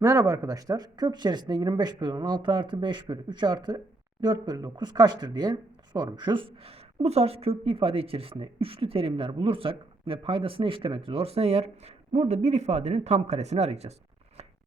Merhaba arkadaşlar. Kök içerisinde 25 bölü 16 artı 5 bölü 3 artı 4 bölü 9 kaçtır diye sormuşuz. Bu tarz köklü ifade içerisinde üçlü terimler bulursak ve paydasını eşitlemek zorsa eğer burada bir ifadenin tam karesini arayacağız.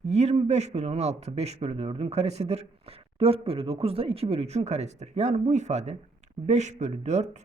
25 bölü 16 5 bölü 4'ün karesidir. 4 bölü 9 da 2 bölü 3'ün karesidir. Yani bu ifade 5 bölü 4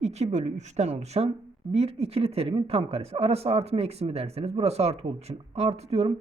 2 bölü 3'ten oluşan bir ikili terimin tam karesi. Arası artı mı eksi mi derseniz burası artı olduğu için artı diyorum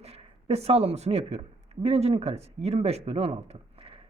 ve sağlamasını yapıyorum. Birincinin karesi 25 bölü 16.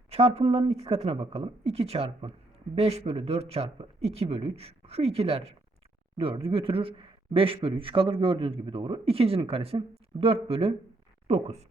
Çarpımların iki katına bakalım. 2 çarpı 5 bölü 4 çarpı 2 bölü 3. Şu ikiler 4'ü götürür. 5 bölü 3 kalır gördüğünüz gibi doğru. İkincinin karesi 4 bölü 9.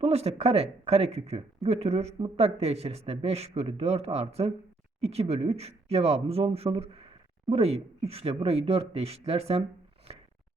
Dolayısıyla kare kare kökü götürür. Mutlak değer içerisinde 5 bölü 4 artı 2 bölü 3 cevabımız olmuş olur. Burayı 3 ile burayı 4 ile eşitlersem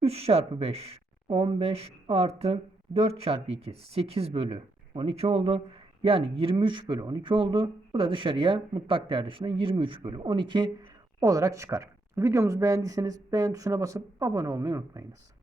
3 çarpı 5 15 artı 4 çarpı 2 8 bölü 12 oldu. Yani 23 bölü 12 oldu. Bu da dışarıya mutlak değer dışına 23 bölü 12 olarak çıkar. Videomuzu beğendiyseniz beğen tuşuna basıp abone olmayı unutmayınız.